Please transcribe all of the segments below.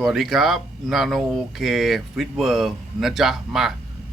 สวัสดีครับนาโนโอเคฟิตเวิร์นะจ๊ะ มา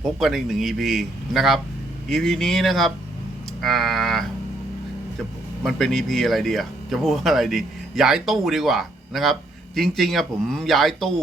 พบกันอีกหนึ่ง EP นะครับ EP นี้นะครับ อ่าจะมันเป็น EP อะไรดีอะจะพูดว่าอะไรดี ย้ายตู้ดีกว่านะครับ จริงๆอะผมย้ายตู้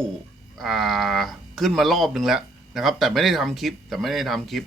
อ่า ขึ้นมารอบหนึ่งแล้วนะครับ แต่ไม่ได้ทำคลิป แต่ไม่ได้ทำคลิป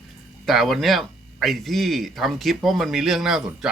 แต่วันเนี้ยไอ้ที่ทำคลิปเพราะมันมีเรื่องน่าสนใจ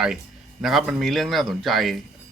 นะครับ มันมีเรื่องน่าสนใจ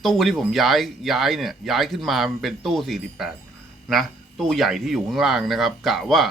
ตู้ที่ผมย้ายย้ายเนี่ยย้ายขึ้นมามันเป็นตู้ 48 นะตู้ใหญ่ที่อยู่ข้างล่างนะครับกะว่า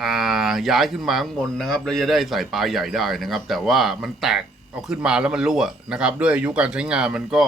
อ่าย้ายขึ้นมาข้างบนนะครับแล้วจะได้ใส่ปลาใหญ่ได้นะครับ แต่ว่ามันแตกเอาขึ้นมาแล้วมันรั่วนะครับ ด้วยอายุการใช้งานมันก็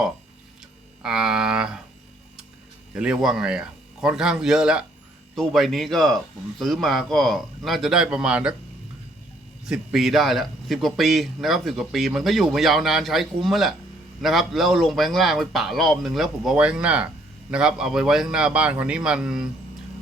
อ่าจะเรียกว่าไงอะค่อนข้างเยอะแล้วตู้ใบนี้ก็ผมซื้อมาก็น่าจะได้ประมาณสักสิบปีได้แล้วสิบกว่าปีนะครับสิบกว่าปีมันก็อยู่มายาวนานใช้คุ้มมาแหละนะครับ แล้วลงไปข้างล่างไปปะรอบหนึ่งแล้วผมเอาไว้ข้างหน้า นะครับ เอาไปไว้ข้างหน้าบ้านคราวนี้มัน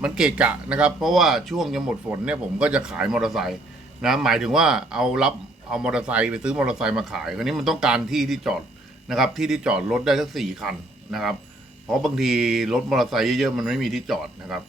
มันเกะกะนะครับ เพราะว่าช่วงจะหมดฝนเนี่ยผมก็จะขายมอเตอร์ไซค์นะหมายถึงว่าเอารับเอามอเตอร์ไซค์ไปซื้อมอเตอร์ไซค์มาขายคราวนี้มันต้องการที่ที่จอดนะครับ ที่ที่จอดรถได้สักสี่คันนะครับ เพราะบางทีรถมอเตอร์ไซค์เยอะๆมันไม่มีที่จอดนะครับ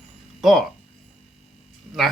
ก็นะ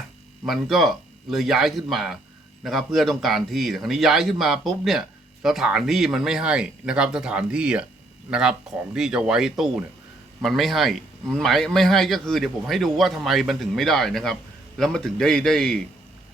มันก็เลยย้ายขึ้นมานะครับ เพื่อต้องการที่แต่คราวนี้ย้ายขึ้นมาปุ๊บเนี่ย สถานที่มันไม่ให้นะครับ สถานที่นะครับของที่จะไว้ตู้เนี่ย มันไม่ให้มันหมายไม่ให้ก็คือเดี๋ยวผมให้ดูว่าทำไมมันถึงไม่ได้นะครับ แล้วมันถึงได้ได้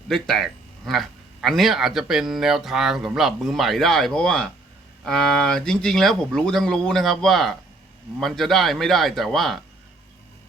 ได้แตกนะอันนี้อาจจะเป็นแนวทางสำหรับมือใหม่ได้ เพราะว่าอ่าจริง ๆ แล้วผมรู้ทั้งรู้นะครับว่ามันจะได้ไม่ได้แต่ว่า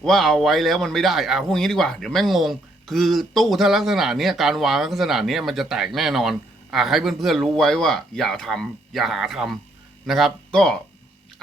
ว่าเอาไว้แล้วมันไม่ได้อ่าพวกนี้ดีกว่า เดี๋ยวแม่งงง คือตู้ถ้าลักษณะนี้การวางลักษณะนี้มันจะแตกแน่นอนอ่าให้เพื่อนๆรู้ไว้ว่า อย่าทำอย่าหาทำนะครับ ก็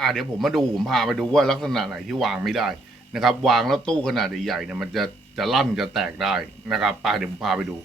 อ่าเดี๋ยวผมมาดูผมพาไปดูว่าลักษณะไหนที่วางไม่ได้นะครับ วางแล้วตู้ขนาดใหญ่ๆเนี่ยมันจะจะลั่นจะแตกได้นะครับไปเดี๋ยวผมพาไปดู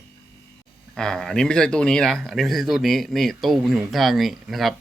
อ่า อันนี้ไม่ใช่ตู้นี้นะอันนี้ไม่ใช่ตู้นี้นี่ตู้มันอยู่ข้างนี้นะครับ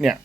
เนี่ย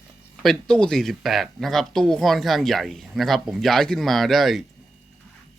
เป็นตู้ 48 นะครับ ตู้ค่อนข้างใหญ่นะครับ ผมย้ายขึ้นมาได้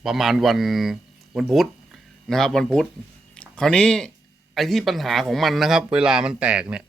ประมาณวันวันพุธนะครับ วันพุธคราวนี้ไอ้ที่ปัญหาของมันนะครับ เวลามันแตกเนี่ย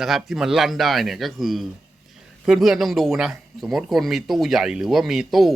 นะครับ ที่มันลั่นได้เนี่ยก็คือ เพื่อนๆต้องดูนะ สมมติคนมีตู้ใหญ่หรือว่ามีตู้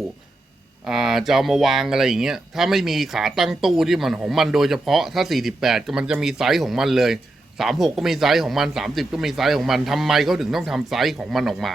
อ่าจะเอามาวางอะไรอย่างเงี้ยถ้าไม่มีขาตั้งตู้ที่มันของมันโดยเฉพาะถ้า 48 ก็มันจะมีไซส์ของมันเลย 36 ก็มีไซส์ของมัน 30 ก็มีไซส์ของมันทำไมเขาถึงต้องทำไซส์ของมันออกมา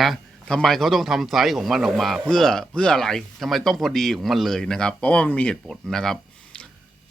นะทำไมเขาต้องทำไซส์ของมันออกมา เพื่อเพื่ออะไรทำไมต้องพอดีของมันเลยนะครับ เพราะว่ามันมีเหตุผลนะครับ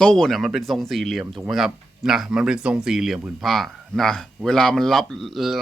ตู้เนี่ยมันเป็นทรงสี่เหลี่ยมถูกไหมครับนะมันเป็นทรงสี่เหลี่ยมผืนผ้านะเวลามันรับ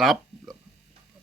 รับ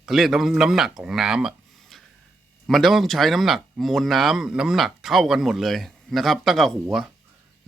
เขาเรียกน้ำน้ำหนักของน้ำอะมันจะต้องใช้น้ำหนักมวลน้ำน้ำหนักเท่ากันหมดเลยนะครับ ตั้งแต่หัว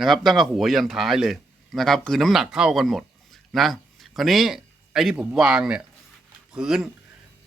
นะครับ ตั้งแต่หัวยันท้ายเลยนะครับ คือน้ำหนักเท่ากันหมดนะ คราวนี้ไอ้ที่ผมวางเนี่ย พื้น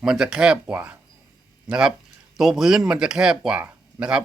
มันจะแคบกว่านะครับ ตัวพื้นมันจะแคบกว่านะครับ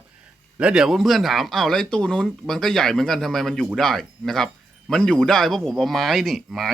แล้วเดี๋ยวเพื่อนๆถามอ้าวแล้วตู้นู้น มันก็ใหญ่เหมือนกันทำไมมันอยู่ได้นะครับ มันอยู่ได้เพราะผมเอาไม้นี่ไม้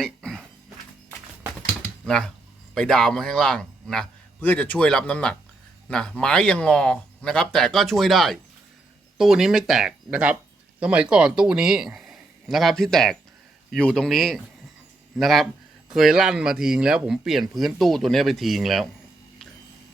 นะไปดาวมาข้างล่าง นะเพื่อจะช่วยรับน้ำหนักนะไม้ยังงอนะครับ แต่ก็ช่วยได้ ตู้นี้ไม่แตกนะครับ สมัยก่อนตู้นี้นะครับ ที่แตกอยู่ตรงนี้นะครับ เคยลั่นมาทิ้งแล้วผมเปลี่ยนพื้นตู้ตัวนี้ไปทิ้งแล้ว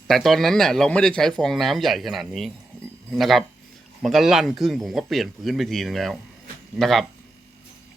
แต่ตอนนั้นเน่ะเราไม่ได้ใช้ฟองน้ำใหญ่ขนาดนี้นะครับ มันก็ลั่นครึ่งผมก็เปลี่ยนพื้นไปทีนึงแล้วนะครับ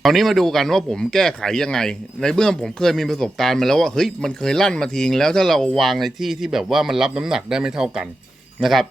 ครานี้มาดูกันว่าผมแก้ไขยังไง ในเบื้องผมเคยมีประสบการณ์มาแล้วว่าเฮ้ยมันเคยลั่นมาทิ้งแล้วถ้าเราวางในที่ที่แบบว่ามันรับน้ำหนักได้ไม่เท่ากันนะครับ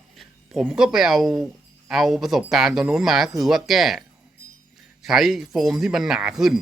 ผมก็ไปเอาเอาประสบการณ์ตัวนู้นมาคือว่าแก้ ใช้โฟมที่มันหนาขึ้น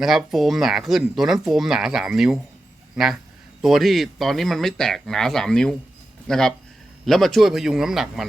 นะครับ โฟมหนาขึ้น ตัวนั้นโฟมหนาสามนิ้วนะตัวที่ตอนนี้มันไม่แตกหนาสามนิ้วนะครับ แล้วมาช่วยพยุงน้ำหนักมัน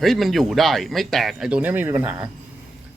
เฮ้ยมันอยู่ได้ไม่แตกไอ้ตัวเนี้ยไม่มีปัญหา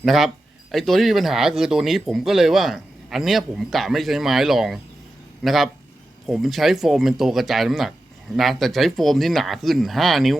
นะครับ ไอ้ตัวที่มีปัญหาคือตัวนี้ผมก็เลยว่า อันเนี้ยผมกะไม่ใช้ไม้รองนะครับ ผมใช้โฟมเป็นตัวกระจายน้ำหนักนะแต่ใช้โฟมที่หนาขึ้นห้านิ้ว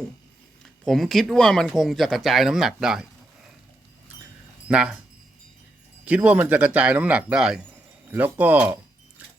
ผมคิดว่ามันคงจะกระจายน้ำหนักได้ นะ คิดว่ามันจะกระจายน้ำหนักได้ แล้วก็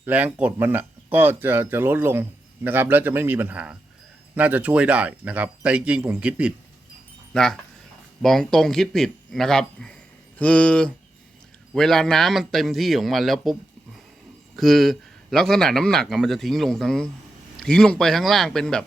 แรงกดมันอะ ก็จะจะลดลงนะครับ แล้วจะไม่มีปัญหา น่าจะช่วยได้นะครับ แต่จริงผมคิดผิดนะบองตรงคิดผิดนะครับ คือเวลาน้ำมันเต็มที่ของมันแล้วปุ๊บคือลักษณะน้ำหนักมันจะทิ้งลงทั้งทิ้งลงไปข้งล่างเป็นแบบ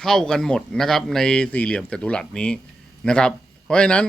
เท่ากันหมดนะครับ ในสี่เหลี่ยมจัตุรัสนี้นะครับ เพราะฉะนั้น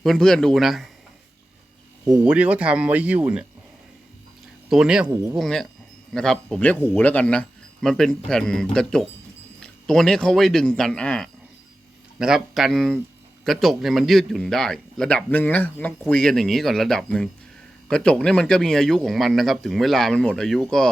เพื่อนๆดูนะ หูที่เขาทำไว้หิ้วเนี่ย ตัวเนี้ยหูพวกเนี้ยนะครับ ผมเรียกหูแล้วกันนะมันเป็นแผ่นกระจก ตัวนี้เขาไว้ดึงกันอ้านะครับ กัน กระจกเนี่ยมันยืดหยุ่นได้ ระดับหนึ่งนะต้องคุยกันอย่างนี้ก่อนระดับหนึ่งกระจกเนี่ยมันก็มีอายุของมันนะครับ ถึงเวลามันหมดอายุก็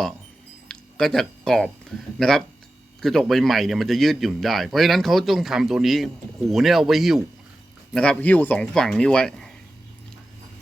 ก็จะกรอบนะครับ กระจกใหม่ๆเนี่ยมันจะยืดหยุ่นได้ เพราะฉะนั้นเขาต้องทำตัวนี้หูเนี่ยเอาไว้หิ้วนะครับ หิ้วสองฝั่งนี้ไว้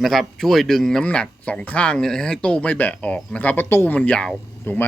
นะครับ ช่วยดึงน้ำหนักสองข้างเนี่ยให้ตู้ไม่แบะออกนะครับเพราะตู้มันยาวถูกไหม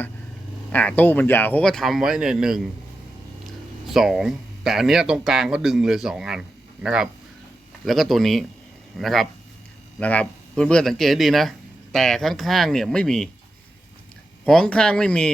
อ่าตู้มันยาวเขาก็ทำไว้เนี่ยหนึ่งสองแต่อันเนี้ยตรงกลางเขาดึงเลยสองอัน นะครับ แล้วก็ตัวนี้นะครับนะครับ เพื่อนๆสังเกตดีนะ แต่ข้างๆเนี่ยไม่มีของข้างไม่มี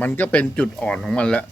มันก็เป็นจุดอ่อนของมันล้ว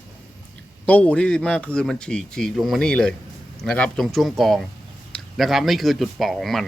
ตู้ที่เมื่อคืนมันฉีกฉีกลงมานี่เลยนะครับ ตรงช่วงกองนะครับ นี่คือจุดเปราะของมัน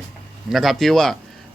นะครับ ที่ว่า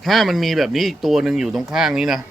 ถ้ามันมีแบบนี้อีกตัวหนึ่งอยู่ตรงข้างนี้นะ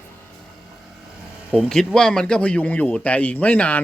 ผมคิดว่ามันก็พยุงอยู่แต่อีกไม่นาน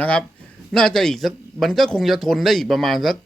นะครับ น่าจะอีกสักมันก็คงจะทนได้อีกประมาณสัก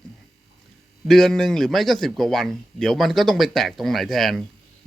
เดือนหนึ่งหรือไม่ก็สิบกว่าวัน เดี๋ยวมันก็ต้องไปแตกตรงไหนแทน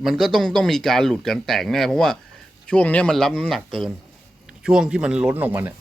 มันก็ต้องต้องมีการหลุดกันแตกแน่เพราะว่าช่วงเนี้ยมันรับน้ำหนักเกิน ช่วงที่มันล้นออกมาเนี่ย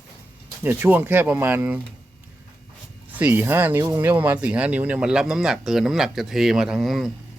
เนี่ยช่วงแค่ประมาณสี่ห้านิ้วตรงเนี้ยประมาณสี่ห้านิ้วเนี่ยมันรับน้ำหนักเกินน้ำหนักจะเทมาทั้ง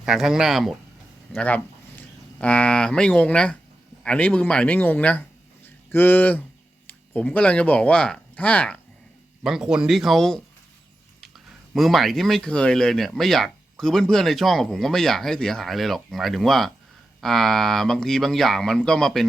ทางข้างหน้าหมดนะครับ อ่าไม่งงนะ อันนี้มือใหม่ไม่งงนะ คือผมกำลังจะบอกว่าถ้าบางคนที่เขา มือใหม่ที่ไม่เคยเลยเนี่ย ไม่อยากคือเพื่อนๆในช่องอะผมก็ไม่อยากให้เสียหายเลยหรอก หมายถึงว่า อ่า บางทีบางอย่างมันก็มาเป็น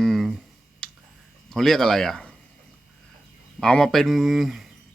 เขาเรียกอะไรอะเอามาเป็น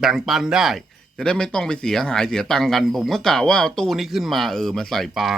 แบ่งปันได้ จะได้ไม่ต้องไปเสียหายเสียตังค์กัน ผมก็กล่าวว่าเอาตู้นี้ขึ้นมาเออมาใส่ปลา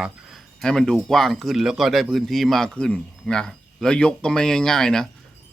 ให้มันดูกว้างขึ้น แล้วก็ได้พื้นที่มากขึ้นนะแล้วยกก็ไม่ง่าย ๆ นะ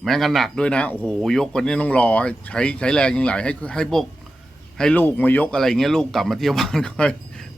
แม้กันหนักด้วยนะโอ้โหยกกันนี่ต้องรอให้ใช้ใช้แรงยังไงให้ให้พวก ให้ลูกมายกอะไรเงี้ยลูกกลับมาเที่ยวบ้านค่อย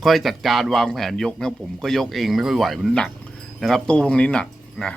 ค่อยจัดการวางแผนยกนะผมก็ยกเองไม่ค่อยไหวมันหนักนะครับ ตู้พวกนี้หนักนะ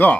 ก็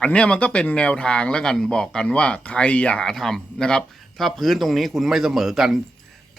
อันเนี้ยมันก็เป็นแนวทางแล้วกันบอกกันว่าใครอย่าหาทำนะครับ ถ้าพื้นตรงนี้คุณไม่เสมอกัน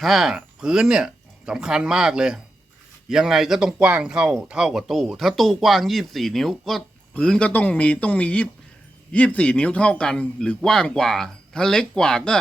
ถ้าพื้นเนี่ยสำคัญมากเลย ยังไงก็ต้องกว้างเท่าเท่ากับตู้ ถ้าตู้กว้างยี่สี่นิ้ว ก็พื้นก็ต้องมีต้องมียี่ยี่สี่นิ้วเท่ากัน หรือกว้างกว่า ถ้าเล็กกว่าก็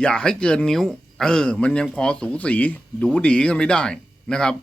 อย่าให้เกินนิ้ว เออ มันยังพอสูสี ดูดีกันไม่ได้นะครับ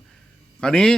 คราวนี้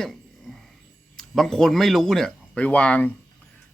บางคนไม่รู้เนี่ย ไปวาง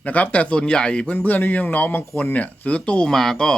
นะครับ แต่ส่วนใหญ่เพื่อนๆพี่น้องบางคนเนี่ย ซื้อตู้มาก็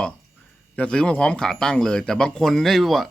จะซื้อมาพร้อมขาตั้งเลย แต่บางคนได้ว่า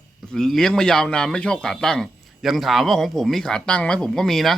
เลี้ยงมายาวนานไม่ชอบขาตั้ง ยังถามว่าของผมมีขาตั้งไหมผมก็มีนะ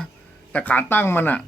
แต่ขาตั้งมันอะ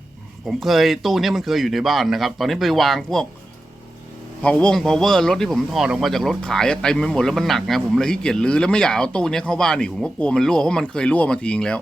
ผมเคยตู้นี้มันเคยอยู่ในบ้านนะครับ ตอนนี้ไปวางพวก power power รถที่ผมถอดออกมาจากรถขายอะเต็มไปหมดแล้วมันหนักไงผมเลยขี้เกียจรื้อแล้วไม่อยากเอาตู้เนี้ยเข้าบ้านอีกผมก็กลัวมันรั่วเพราะมันเคยรั่วมาทิ้งแล้ว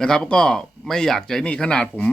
นะครับ ก็ไม่อยากใจนี่ขนาดผม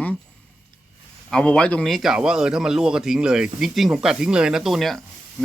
เอามาไว้ตรงนี้กะว่าเออถ้ามันรั่วก็ทิ้งเลย จริง ๆ ผมกะทิ้งเลยนะตู้เนี้ย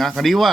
นะคราวนี้ว่า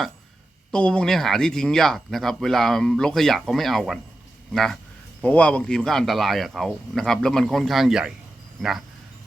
ตู้พวกนี้หาที่ทิ้งยากนะครับ เวลารถขยะเขาไม่เอากันนะเพราะว่าบางทีมันก็อันตรายกับเขานะครับ แล้วมันค่อนข้างใหญ่นะ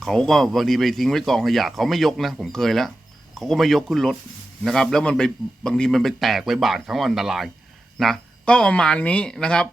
เขาก็บางทีไปทิ้งไว้กองขยะเขาไม่ยกนะ ผมเคยแล้วเขาก็ไม่ยกขึ้นรถ นะครับ แล้วมันไปบางทีมันไปแตกไปบาดเขาอันตรายนะก็ประมาณนี้นะครับ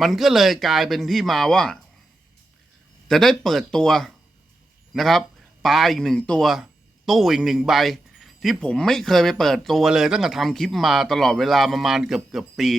มันก็เลยกลายเป็นที่มาว่า จะได้เปิดตัวนะครับปลาอีกหนึ่งตัว ตู้อีกหนึ่งใบ ที่ผมไม่เคยไปเปิดตัวเลยตั้งแต่ทำคลิปมาตลอดเวลาประมาณเกือบเกือบปี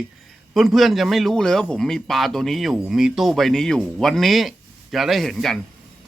เพื่อนๆจะไม่รู้เลยว่าผมมีปลาตัวนี้อยู่ มีตู้ใบนี้อยู่ วันนี้จะได้เห็นกัน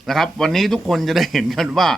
นะครับ วันนี้ทุกคนจะได้เห็นกันว่า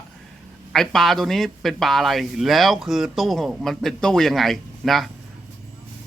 ไอปลาตัวนี้เป็นปลาอะไร แล้วคือตู้มันเป็นตู้ยังไงนะ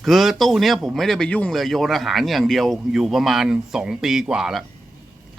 คือตู้เนี้ยผมไม่ได้ไปยุ่งเลยโยนอาหารอย่างเดียวอยู่ประมาณสองปีกว่าล้ว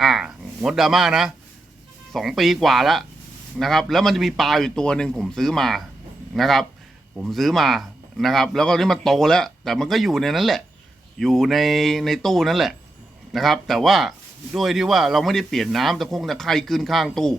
อ่างดดราม่านะสองปีกว่าแล้วนะครับ แล้วมันจะมีปลาอยู่ตัวหนึ่งผมซื้อมานะครับ ผมซื้อมานะครับ แล้วก็นี่มันโตแล้ว แต่มันก็อยู่ในนั้นแหละ อยู่ในในตู้นั้นแหละนะครับ แต่ว่าด้วยที่ว่าเราไม่ได้เปลี่ยนน้ำตะคงตะไคร่ขึ้นข้างตู้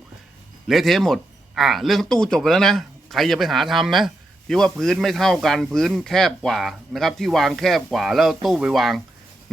เละเทะหมด อ่า เรื่องตู้จบไปแล้วนะ ใครอย่าไปหาทำนะ ที่ว่าพื้นไม่เท่ากันพื้นแคบกว่านะครับ ที่วางแคบกว่าแล้วตู้ไปวาง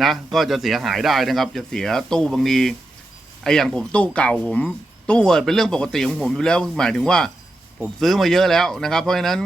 นะ ก็จะเสียหายได้นะครับ จะเสียตู้บางทีไออย่างผมตู้เก่าผมตู้เป็นเรื่องปกติของผมอยู่แล้วหมายถึงว่า ผมซื้อมาเยอะแล้วนะครับ เพราะฉะนั้น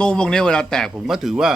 ตู้พวกนี้เวลาแตกผมก็ถือว่า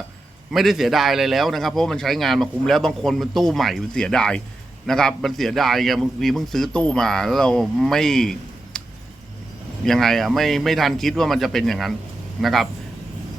ไม่ได้เสียดายอะไรแล้วนะครับ เพราะมันใช้งานมาคุ้มแล้วบางคนมันตู้ใหม่มันเสียดายนะครับ มันเสียดายไงบางทีเพิ่งซื้อตู้มาแล้วเราไม่ ยังไงอะไม่ไม่ทันคิดว่ามันจะเป็นอย่างนั้นนะครับ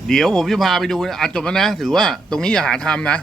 เดี๋ยวผมจะพาไปดูอาจบแล้วนะ ถือว่าตรงนี้อย่าหาทำนะ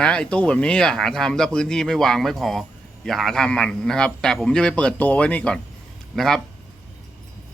นะไอ้ตู้แบบนี้อย่าหาทำถ้าพื้นที่ไม่วางไม่พอ อย่าหาทำมันนะครับ แต่ผมจะไปเปิดตัวไว้นี่ก่อนนะครับ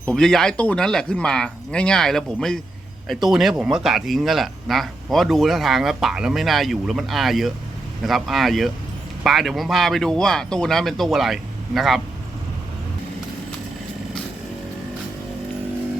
ผมจะย้ายตู้นั้นแหละขึ้นมาง่าย ๆ แล้วผมไม่ไอ้ตู้นี้ผมก็กาทิ้งกันแหละนะเพราะว่าดูท่าทางแล้วป่าแล้วไม่น่าอยู่แล้วมันอ้าเยอะนะครับ อ้าเยอะปลาเดี๋ยวผมพาไปดูว่าตู้นั้นเป็นตู้อะไรนะครับ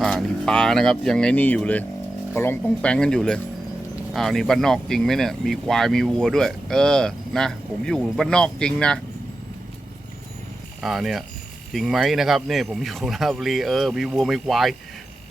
อ่านี่ปลานะครับยังไงนี่อยู่เลยปลองป้องแปงกันอยู่เลยอ้าวนี่บ้านนอกจริงไหมเนี่ยมีควายมีวัวด้วย เออนะผมอยู่บ้านนอกจริงนะอ่าเนี่ยจริงไหมนะครับนี่ผมอยู่ราชบุรีเออมีวัวมีควาย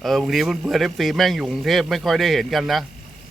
เออบางทีเพื่อนๆเอฟซีแม่งอยู่กรุงเทพไม่ค่อยได้เห็นกันนะ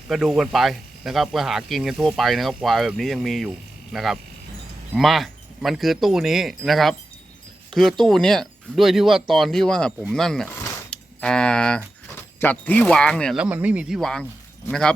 ก็ดูกันไปนะครับก็หากินกันทั่วไปนะครับควายแบบนี้ยังมีอยู่นะครับ มามันคือตู้นี้นะครับ คือตู้เนี้ยด้วยที่ว่าตอนที่ว่าผมนั่นน่ะ จัดที่วางเนี่ยแล้วมันไม่มีที่วางนะครับ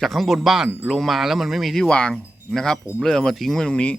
จากข้างบนบ้านลงมาแล้วมันไม่มีที่วางนะครับ ผมเลยเอามาทิ้งไว้ตรงนี้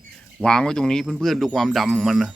วางไว้ตรงนี้เพื่อนๆดูความดำของมันนะ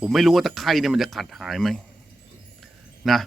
ผมไม่รู้ว่าตะไคร่เนี่ยมันจะขัดหายไหมนะ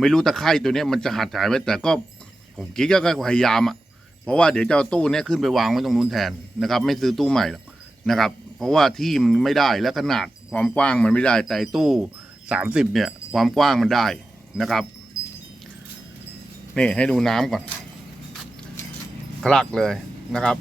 ไม่รู้ตะไคร่ตัวเนี้ยมันจะหัดหายไหมแต่ก็ผมคิดก็พยายามอะเพราะว่าเดี๋ยวจะเอาตู้เนี้ยขึ้นไปวางไว้ตรงนู้นแทนนะครับ ไม่ซื้อตู้ใหม่หรอกนะครับ เพราะว่าที่มันไม่ได้และขนาดความกว้างมันไม่ได้แต่ตู้สามสิบเนี่ยความกว้างมันได้ นะครับ นี่ให้ดูน้ำก่อนคลักเลยนะครับ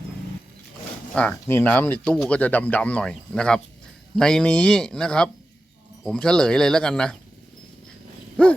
อะนี่น้ำในตู้ก็จะดำๆหน่อยนะครับ ในนี้นะครับ ผมเฉลยเลยแล้วกันนะ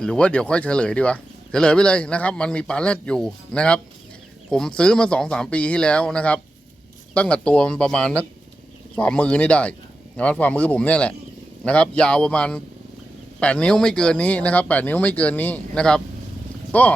หรือว่าเดี๋ยวค่อยเฉลยดีวะเฉลยไปเลยนะครับ มันมีปลาแรดอยู่นะครับ ผมซื้อมาสองสามปีที่แล้วนะครับ ตั้งแต่ตัวมันประมาณนักฝ่ามือนี่ได้นะครับฝ่ามือผมเนี่ยแหละนะครับ ยาวประมาณ แปดนิ้วไม่เกินนี้นะครับแปดนิ้วไม่เกินนี้นะครับ ก็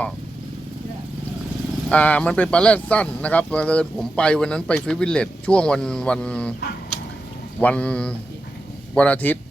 อ่ามันเป็นปลาแรดสั้นนะครับบังเอิญผมไปวันนั้นไปฟิวิลเลตช่วงวันวันวันวันอาทิตย์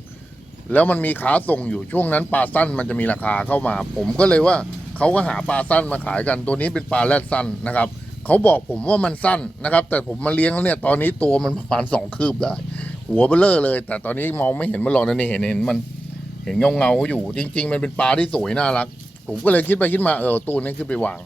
แล้วมันมีขาส่งอยู่ช่วงนั้นปลาสั้นมันจะมีราคาเข้ามา ผมก็เลยว่าเขาก็หาปลาสั้นมาขายกันตัวนี้เป็นปลาแรดสั้นนะครับเขาบอกผมว่ามันสั้นนะครับ แต่ผมมาเลี้ยงแล้วเนี่ยตอนนี้ตัวมันประมาณสองคืบได้ หัวเบลเลอร์เลย แต่ตอนนี้มองไม่เห็นมันหรอกนะนี่เห็นเห็นมัน เห็นเงาเงาอยู่ จริง ๆ มันเป็นปลาที่สวยน่ารัก ผมก็เลยคิดไปคิดมาเออตู้นี้ขึ้นไปวาง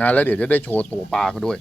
นะแล้วเดี๋ยวจะได้โชว์ตัวปลาเขาด้วย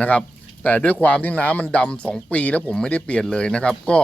นะครับ แต่ด้วยความที่น้ำมันดำสองปีแล้วผมไม่ได้เปลี่ยนเลยนะครับ ก็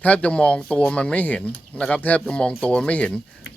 แทบจะมองตัวมันไม่เห็นนะครับ แทบจะมองตัวไม่เห็น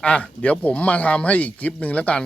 อะเดี๋ยวผมมาทำให้อีกคลิปหนึ่งแล้วกัน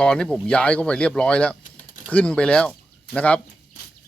ตอนที่ผมย้ายเข้าไปเรียบร้อยแล้ว ขึ้นไปแล้วนะครับ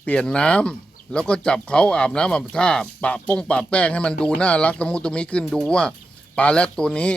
เปลี่ยนน้ำแล้วก็จับเขาอาบน้ำอาบท่าปะป้งปะแป้งให้มันดูน่ารักตะมุตะมิขึ้นดูว่า ปลาแรดตัวนี้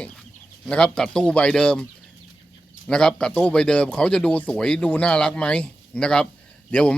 นะครับกับตู้ใบเดิมนะครับกับตู้ใบเดิมเขาจะดูสวยดูน่ารักไหมนะครับ เดี๋ยวผม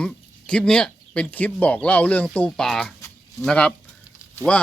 คลิปนี้เป็นคลิปบอกเล่าเรื่องตู้ปลานะครับ ว่า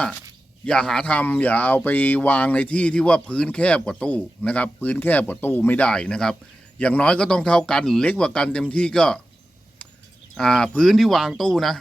อย่าหาทำอย่าเอาไปวางในที่ที่ว่าพื้นแคบกว่าตู้นะครับ พื้นแคบกว่าตู้ไม่ได้นะครับ อย่างน้อยก็ต้องเท่ากันหรือเล็กกว่ากันเต็มที่ก็ อ่าพื้นที่วางตู้นะ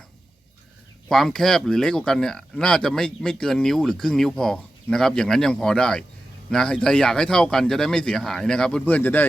ความแคบหรือเล็กกว่ากันเนี่ย น่าจะไม่ไม่เกินนิ้วหรือครึ่งนิ้วพอ นะครับ อย่างนั้นยังพอได้นะแต่อยากให้เท่ากันจะได้ไม่เสียหายนะครับ เพื่อนๆจะได้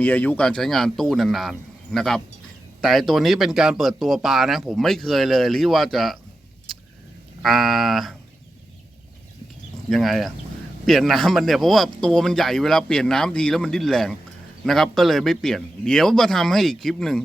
มีอายุการใช้งานตู้นานๆนะครับ แต่ตัวนี้เป็นการเปิดตัวปลานะ ผมไม่เคยเลยที่ว่าจะอ่ายังไงอะเปลี่ยนน้ำมันเนี่ยเพราะว่าตัวมันใหญ่เวลาเปลี่ยนน้ำทีแล้วมันดิ้นแรงนะครับ ก็เลยไม่เปลี่ยน เดี๋ยวมาทำให้อีกคลิปหนึ่ง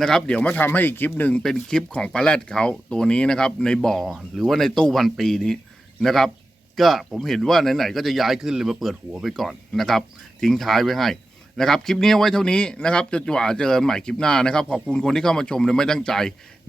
นะครับ เดี๋ยวมาทำให้อีกคลิปหนึ่งเป็นคลิปของปลาแรดเขาตัวนี้นะครับ ในบ่อหรือว่าในตู้พันปีนี้นะครับ ก็ผมเห็นว่าไหนๆก็จะย้ายขึ้นเลยมาเปิดหัวไปก่อนนะครับ ทิ้งท้ายไว้ให้นะครับคลิปนี้ไว้เท่านี้นะครับจะจว่าเจอกันใหม่คลิปหน้านะครับ ขอบคุณคนที่เข้ามาชมโดยไม่ตั้งใจ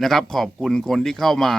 นะครับ ขอบคุณคนที่เข้ามา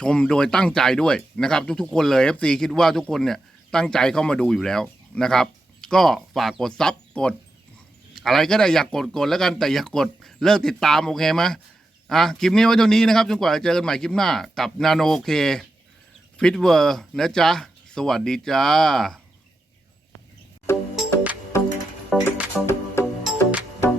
ชมโดยตั้งใจด้วยนะครับ ทุกๆคนเลย FC คิดว่าทุกคนเนี่ยตั้งใจเข้ามาดูอยู่แล้วนะครับ ก็ฝากกดซับกด อะไรก็ได้อยากกดกดแล้วกันแต่อย่ากดเลิกติดตามโอเคไหมอะคลิปนี้ไว้เท่านี้นะครับจนกว่าจะเจอกันใหม่คลิปหน้ากับนาโนเคฟิตเวอร์นะจ๊ะ สวัสดีจ้า